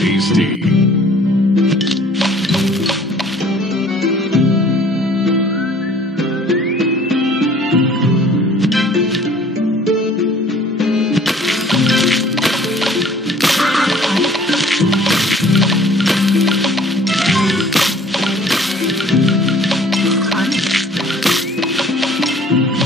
Tasty.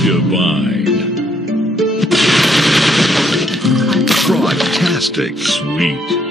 Divine. Frogtastic. Sweet.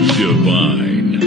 Divine.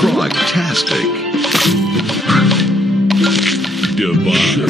Frogtastic. Divine.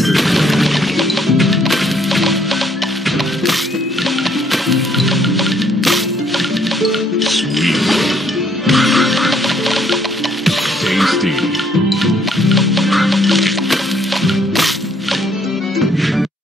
Sweet.